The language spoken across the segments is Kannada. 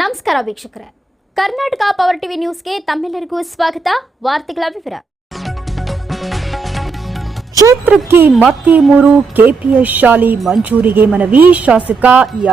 ನಮಸ್ಕಾರ ವೀಕ್ಷಕರೇ. ಕರ್ನಾಟಕ ಪವರ್ ಟಿವಿ ನ್ಯೂಸ್ಗೆ ತಮ್ಮೆಲ್ಲರಿಗೂ ಸ್ವಾಗತ. ವಾರ್ತೆಗಳ ವಿವರ. ಕ್ಷೇತ್ರಕ್ಕೆ ಮತ್ತೆ ಮೂರು ಕೆಪಿಎಸ್ ಶಾಲೆ ಮಂಜೂರಿಗೆ ಮನವಿ, ಶಾಸಕ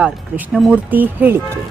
ಆರ್ ಕೃಷ್ಣಮೂರ್ತಿ ಹೇಳಿಕೆ.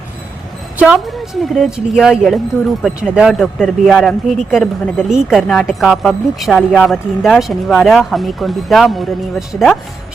ಚಾಮರಾಜನಗರ ಜಿಲ್ಲೆಯ ಯಳಂದೂರು ಪಟ್ಟಣದ ಡಾಕ್ಟರ್ ಬಿಆರ್ ಅಂಬೇಡ್ಕರ್ ಭವನದಲ್ಲಿ ಕರ್ನಾಟಕ ಪಬ್ಲಿಕ್ ಶಾಲೆಯ ವತಿಯಿಂದ ಶನಿವಾರ ಹಮ್ಮಿಕೊಂಡಿದ್ದ ಮೂರನೇ ವರ್ಷದ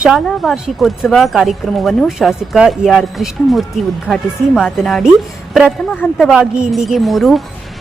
ಶಾಲಾ ವಾರ್ಷಿಕೋತ್ಸವ ಕಾರ್ಯಕ್ರಮವನ್ನು ಶಾಸಕ ಇಆರ್ ಕೃಷ್ಣಮೂರ್ತಿ ಉದ್ಘಾಟಿಸಿ ಮಾತನಾಡಿ, ಪ್ರಥಮ ಹಂತವಾಗಿ ಇಲ್ಲಿಗೆ ಮೂರು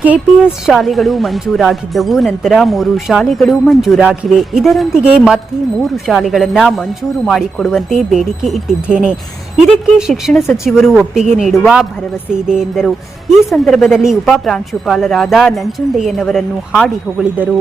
ಕೆಪಿಎಸ್ ಶಾಲೆಗಳು ಮಂಜೂರಾಗಿದ್ದವು, ನಂತರ ಮೂರು ಶಾಲೆಗಳು ಮಂಜೂರಾಗಿವೆ. ಇದರೊಂದಿಗೆ ಮತ್ತೆ ಮೂರು ಶಾಲೆಗಳನ್ನು ಮಂಜೂರು ಮಾಡಿಕೊಡುವಂತೆ ಬೇಡಿಕೆ ಇಟ್ಟಿದ್ದೇನೆ. ಇದಕ್ಕೆ ಶಿಕ್ಷಣ ಸಚಿವರು ಒಪ್ಪಿಗೆ ನೀಡುವ ಭರವಸೆ ಇದೆ ಎಂದರು. ಈ ಸಂದರ್ಭದಲ್ಲಿ ಉಪ ಪ್ರಾಂಶುಪಾಲರಾದ ನಂಜುಂಡಯ್ಯನವರನ್ನು ಹಾಡಿ ಹೊಗಳಿದರು.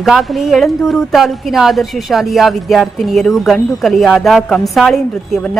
ಈಗಾಗಲೇ ಯಳಂದೂರು ತಾಲೂಕಿನ ಆದರ್ಶ ಶಾಲೆಯ ವಿದ್ಯಾರ್ಥಿನಿಯರು ಗಂಡು ಕಲೆಯಾದ ಕಂಸಾಳೆ ನೃತ್ಯವನ್ನ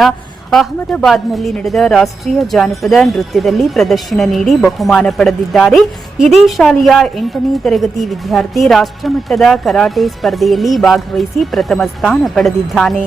ಅಹಮದಾಬಾದ್ನಲ್ಲಿ ನಡೆದ ರಾಷ್ಟ್ರೀಯ ಜಾನಪದ ನೃತ್ಯದಲ್ಲಿ ಪ್ರದರ್ಶನ ನೀಡಿ ಬಹುಮಾನ ಪಡೆದಿದ್ದಾರೆ. ಇದೇ ಶಾಲೆಯ ಎಂಟನೇ ತರಗತಿ ವಿದ್ಯಾರ್ಥಿ ರಾಷ್ಟ್ರಮಟ್ಟದ ಕರಾಟೆ ಸ್ಪರ್ಧೆಯಲ್ಲಿ ಭಾಗವಹಿಸಿ ಪ್ರಥಮ ಸ್ಥಾನ ಪಡೆದಿದ್ದಾನೆ.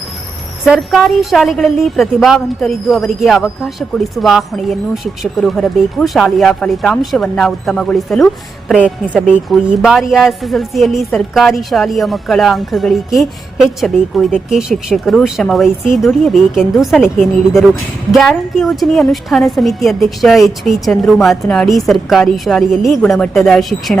ಸರ್ಕಾರಿ ಶಾಲೆಗಳಲ್ಲಿ ಪ್ರತಿಭಾವಂತರಿದ್ದು ಅವರಿಗೆ ಅವಕಾಶ ಕೊಡಿಸುವ ಹೊಣೆಯನ್ನು ಶಿಕ್ಷಕರು ಹೊರಬೇಕು. ಶಾಲೆಯ ಫಲಿತಾಂಶವನ್ನು ಉತ್ತಮಗೊಳಿಸಲು ಪ್ರಯತ್ನಿಸಬೇಕು. ಈ ಬಾರಿಯ ಎಸ್ಎಸ್ಎಲ್ಸಿಯಲ್ಲಿ ಸರ್ಕಾರಿ ಶಾಲೆಯ ಮಕ್ಕಳ ಅಂಕಗಳಿಕೆ ಹೆಚ್ಚಬೇಕು. ಇದಕ್ಕೆ ಶಿಕ್ಷಕರು ಶ್ರಮವಹಿಸಿ ದುಡಿಯಬೇಕೆಂದು ಸಲಹೆ ನೀಡಿದರು. ಗ್ಯಾರಂಟಿ ಯೋಜನೆ ಅನುಷ್ಠಾನ ಸಮಿತಿ ಅಧ್ಯಕ್ಷ ಎಚ್ ವಿ ಚಂದ್ರು ಮಾತನಾಡಿ, ಸರ್ಕಾರಿ ಶಾಲೆಯಲ್ಲಿ ಗುಣಮಟ್ಟದ ಶಿಕ್ಷಣ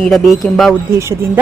ನೀಡಬೇಕೆಂಬ ಉದ್ದೇಶದಿಂದ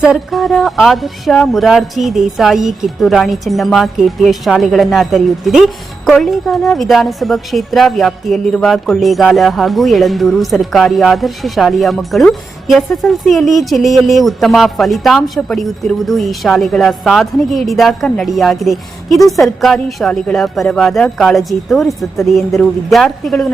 ಸರ್ಕಾರ ಆದರ್ಶ ಮುರಾರ್ಜಿ ದೇಸಾಯಿ, ಕಿತ್ತೂರಾಣಿ ಚೆನ್ನಮ್ಮ ಕೆಪಿಎಸ್ ಶಾಲೆಗಳನ್ನು ತೆರೆಯುತ್ತಿದೆ. ಕೊಳ್ಳೇಗಾಲ ವಿಧಾನಸಭಾ ಕ್ಷೇತ್ರ ವ್ಯಾಪ್ತಿಯಲ್ಲಿರುವ ಕೊಳ್ಳೇಗಾಲ ಹಾಗೂ ಯಳಂದೂರು ಸರ್ಕಾರಿ ಆದರ್ಶ ಶಾಲೆಯ ಮಕ್ಕಳು ಎಸ್ಎಸ್ಎಲ್ಸಿಯಲ್ಲಿ ಜಿಲ್ಲೆಯಲ್ಲೇ ಉತ್ತಮ ಫಲಿತಾಂಶ ಪಡೆಯುತ್ತಿರುವುದು ಈ ಶಾಲೆಗಳ ಸಾಧನೆಗೆ ಹಿಡಿದ ಕನ್ನಡಿಯಾಗಿದೆ. ಇದು ಸರ್ಕಾರಿ ಶಾಲೆಗಳ ಪರವಾದ ಕಾಳಜಿ ತೋರಿಸುತ್ತದೆ ಎಂದರು. ವಿದ್ಯಾರ್ಥಿಗಳು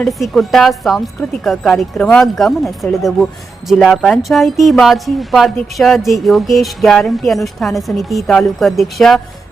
ನಡೆಸಿಕೊಟ್ಟ ಸಾಂಸ್ಕೃತಿಕ ಕಾರ್ಯಕ್ರಮ ಗಮನ ಸೆಳೆದವು. ಜಿಲ್ಲಾ ಪಂಚಾಯಿತಿ ಮಾಜಿ ಉಪಾಧ್ಯಕ್ಷ ಜೆ ಯೋಗೇಶ್, ಗ್ಯಾರಂಟಿ ಅನುಷ್ಠಾನ ಸಮಿತಿ ತಾಲೂಕು ಅಧ್ಯಕ್ಷ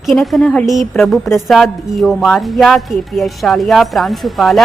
Kinakanahalli Prabhuprasad, EO Maria KPS ಶಾಲೆಯ ಪ್ರಾಂಶುಪಾಲ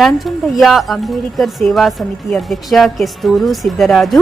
ನಂಜುಂಡಯ್ಯ ಅಂಬೇಡ್ಕರ್ ಸೇವಾ ಸಮಿತಿ ಅಧ್ಯಕ್ಷ ಕೆಸ್ತೂರು ಸಿದ್ದರಾಜು,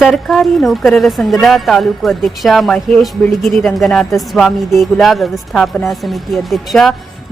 ಸರ್ಕಾರಿ ನೌಕರರ ಸಂಘದ ತಾಲೂಕು ಅಧ್ಯಕ್ಷ ಮಹೇಶ್ ಬಿಳಿಗಿರಿ ರಂಗನಾಥ ಸ್ವಾಮಿ ದೇಗುಲ, ವ್ಯವಸ್ಥಾಪನಾ ಸಮಿತಿ ಅಧ್ಯಕ್ಷ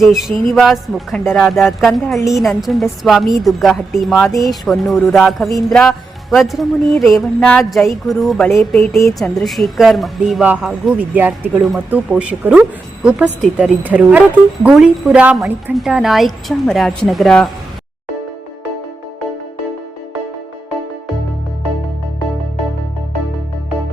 ಜೆ ಶ್ರೀನಿವಾಸ್, ಮುಖಂಡರಾದ ಕಂದಹಳ್ಳಿ ನಂಜುಂಡಸ್ವಾಮಿ, ದುಗ್ಗಹಟ್ಟಿ ಮಾದೇಶ್, ಹೊನ್ನೂರು ರಾಘವೇಂದ್ರ ವಜ್ರಮುನಿ ರೇವಣ್ಣ ಜೈಗುರು ಬಳೆಪೇಟೆ ಚಂದ್ರಶೇಖರ್ ಮಹದೇವ ಹಾಗೂ ವಿದ್ಯಾರ್ಥಿಗಳು ಮತ್ತು ಪೋಷಕರು ಉಪಸ್ಥಿತರಿದ್ದರು. ಗೂಳಿಪುರ ಮಣಿಕಂಠ ನಾಯ್ಕ್ ಚಾಮರಾಜನಗರ.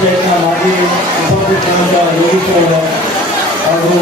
ಜಿಲ್ಲಾ ಮಾಡಿ ಉಪಾಧ್ಯಕ್ಷರಾದ ಯೋಗೀಶ್ ಅವರು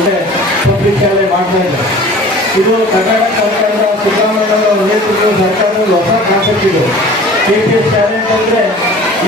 ಪಬ್ಲಿಕ್ ಶಾಲೆ ಮಾಡ್ತಾ ಇದ್ದಾರೆ. ಇದು ಕರ್ನಾಟಕ ಸರ್ಕಾರದ ಸಿದ್ದರಾಮಯ್ಯ ನೇತೃತ್ವದ ಸರ್ಕಾರದ ಹೊಸ ಕಾನ್ಸೆಪ್ಟ್ ಇದು. ಕೆ ಪಿ ಎಸ್ ಶಾಲೆ ಅಂತಂದರೆ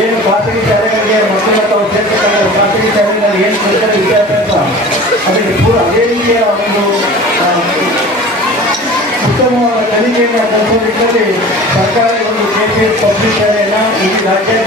ಏನು ಖಾಸಗಿ ಶಾಲೆಗಳಿಗೆ ಮಕ್ಕಳನ್ನ ತಾವು ಸೇರ್ಬೇಕಾದ್ರೆ ಖಾಸಗಿ ಶಾಲೆಗಳಲ್ಲಿ ಏನು ಕಲಿತಾರೆ ವಿದ್ಯಾಭ್ಯಾಸ? ಅದಕ್ಕೆ ಪೂರ ಅದೇ ರೀತಿಯ ಒಂದು ಉತ್ತಮವಾದ ಕಲಿಕೆಯನ್ನು ಕಲಿಸೋ ಸರ್ಕಾರ ಒಂದು ಕೆ ಪಿ ಎಸ್ ಪಬ್ಲಿಕ್ ಶಾಲೆಯನ್ನು ಇಡೀ ರಾಜ್ಯಾದ್ಯಂತ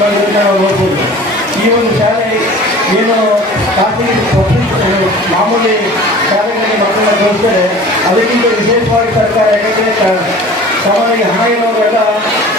ಬಂದಿದ್ದನ್ನು ನಾವು ನೋಡ್ಬೋದು. ಈ ಒಂದು ಶಾಲೆ ಏನು ಖಾಸಗಿ ಮಾಮೂಲಿ ಶಾಲೆಗಳಲ್ಲಿ ಮಕ್ಕಳನ್ನ ಕಳಿಸ್ತಾರೆ ಅದಕ್ಕಿಂತ ವಿಶೇಷವಾಗಿ ಸರ್ಕಾರ ಯಾಕಂದರೆ ಸಾಮಾನ್ಯ ಹಣ ಇರೋರೆಲ್ಲ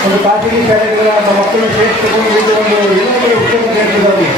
ಒಂದು ಖಾಸಗಿ ಶಾಲೆಗಳ ನಮ್ಮ ಮಕ್ಕಳು ಸೇರಿಸಿಕೊಂಡು ಒಂದು ಎಲ್ಲ ಕಡೆ ಉತ್ತಮ ಕೇಂದ್ರದಲ್ಲಿ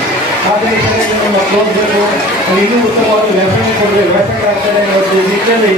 ಖಾಸಗಿ ಶಾಲೆಗಳನ್ನು ಓದಬೇಕು ಅದು ಇನ್ನೂ ಉತ್ತಮವಾದ ವ್ಯವಸಾಯ ಕೊಡಬೇಕು ವ್ಯವಸಾಯ ಆಗ್ತದೆ ಮತ್ತು ನಿಟ್ಟಿನಲ್ಲಿ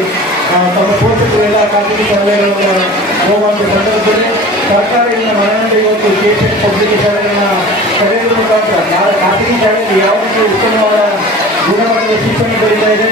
ತಮ್ಮ ಪೋಷಕರು ಎಲ್ಲ ಖಾಸಗಿ ಶಾಲೆಗಳನ್ನು ಹೋಗುವಂಥ ಸಂದರ್ಭದಲ್ಲಿ ಸರ್ಕಾರ ಇನ್ನು ಮನೆಯಲ್ಲಿ ಇವತ್ತು ಕೆ ಪಿ ಎಸ್ ಪಬ್ಲಿಕ್ ಶಾಲೆಗಳನ್ನ ಕರೆಯುವ ಮುಖಾಂತರ ನಾಳೆ ಖಾಸಗಿ ಶಾಲೆಯಲ್ಲಿ ಯಾವ ರೀತಿ ಉತ್ತಮವಾದ ಗುಣಮಟ್ಟದ ಶಿಕ್ಷಣ ಬರೀತಾ ಇದೆ.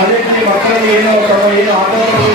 ಅದೇ ರೀತಿ ಮಕ್ಕಳಲ್ಲಿ ಏನು ತಮ್ಮ ಏನು ಆಟೋಟಗಳು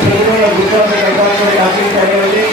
ಪ್ರತಿಭೆಗಳ ಗುರುತಾಂಶ ಕೈಗಾರಿಕೆ ಖಾಸಗಿ ಶಾಲೆಗಳಲ್ಲಿ.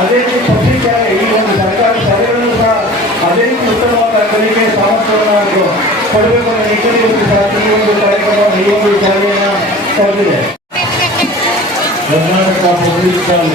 ಅದೇ ರೀತಿ ಪಬ್ಲಿಕ್ ಶಾಲೆ, ಈ ಒಂದು ಸರ್ಕಾರಿ ಶಾಲೆಗಳನ್ನು ಸಹ ಅದೇ ರೀತಿ ಉತ್ತಮವಾದ ಕಲಿಕೆ ಸಾಮರ್ಥ್ಯವನ್ನು ಕೊಡಬೇಕು ಅನ್ನೋ ನಿಟ್ಟಿನಲ್ಲಿ ಸಹ ಈ ಒಂದು ಕಾರ್ಯಕ್ರಮ ಈ ಒಂದು ಶಾಲೆಯನ್ನು ಕರೆದಿದೆ ಕರ್ನಾಟಕ ಪಬ್ಲಿಕ್ ಶಾಲೆ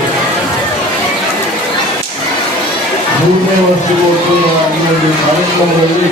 ಮೂರನೇ ವರ್ಷಕ್ಕೋಸ್ಕರ ಈ ಕಾರ್ಯಕ್ರಮದಲ್ಲಿ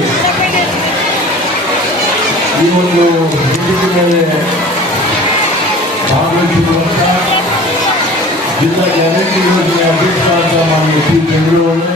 ಈ ಒಂದು ವೇದಿಕೆ ಮೇಲೆ ಭಾಗವಹಿಸಿರುವಂಥ ಜಿಲ್ಲಾ ಗ್ಯಾರಂಟಿ ಯೋಜನೆ ಅಧ್ಯಕ್ಷರಾದ ಮಾನ್ಯ ಪಿ ಬೆಂಗಳೂರು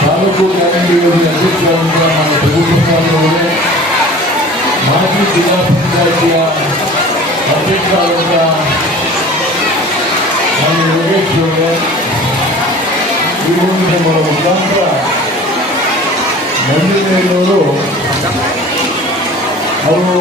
ತಾಲೂಕು ಗ್ಯಾರಂಟಿ ಯೋಜನೆ ಅಧ್ಯಕ್ಷರಾದಂಥ ಮಾನ್ಯ ಪ್ರಭುಪ್ರಸಾದ್ ಅವರೇ, ಮಾಜಿ ಜಿಲ್ಲಾ ಪಂಚಾಯಿತಿಯ ಅಧ್ಯಕ್ಷರಾದಂಥ ಮಾನ್ಯ ಯೋಗೇಶ್ ಅವರೇ ಇರುವಂತೆ ಮಾಡೋ ಮುಖಾಂತರ ಮಂಜುನೇರವರು ಅವರು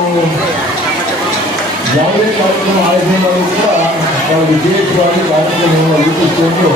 ಯಾವುದೇ ಕಾರ್ಯಕ್ರಮ ಆಯೋಜನೆ ಮಾಡಿದ್ರು ಕೂಡ ತಾವು ವಿಶೇಷವಾಗಿ ಕಾರ್ಯಕ್ರಮವನ್ನು ರೂಪಿಸಿಕೊಂಡು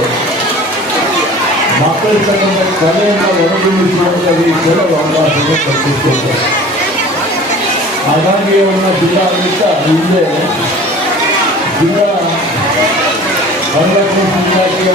ಮಕ್ಕಳಿರ್ತಕ್ಕಂಥ ಕಲೆಯನ್ನು ಹೊರಗುಳಿಸುವಂಥ ಕೆಲವು ಅವಕಾಶವನ್ನು ಕಲ್ಪಿಸಿಕೊಡ್ತಾರೆ ಹಾಗಾಗಿ ಅವನ್ನ ಜಿಲ್ಲಾಡಳಿತ ಹಿಂದೆ ಜಿಲ್ಲಾ ಸಂರಕ್ಷಣಾ ಇಲಾಖೆಯ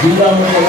밀라모가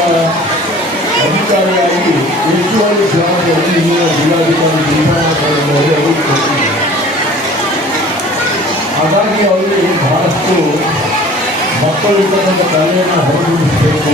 어디까지 하니 일주일이 지나서 어디 있는 밀라모가 밀라모가 내려오고 있습니다. 바닥이 얼른 닿았고 막걸리 떠는데 달려는 허리를 세고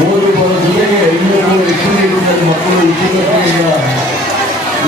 모두 보는 기계에 의미를 이끌게 된다는 막걸리 이끌게 되니까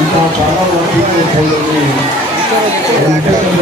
이다 잘하고 어떻게 보려니 언제까지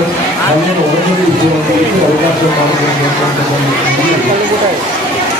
완전 오른쪽이 있고 이렇게 올라서 가는 것같은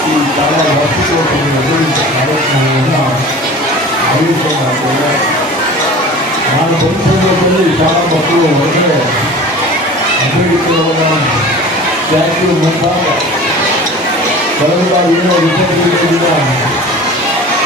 나보다 옆에서 보는 애들을 잘했구나 아이를 좀 봤고요 나는 전통적으로 입장을 먹고 오는데 아프리카 때문에 대학교를 못하고 저희가 이런 인터뷰입니다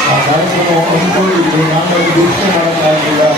아, 나는 뭐 엄청 나는 미친 말은 아니라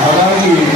나랑이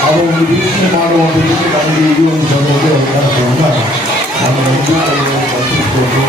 바로 미친 말로 미친 말이 이런 전역에 없다 보면 ನಾನು ಮಂಜೂರಾಗಿ ಕಲ್ಪಿಸಿಕೊಂಡು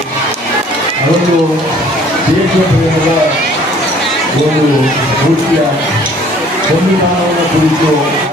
ಒಂದು ನೃತ್ಯ ಸಂವಿಧಾನವನ್ನು ಕುರಿತು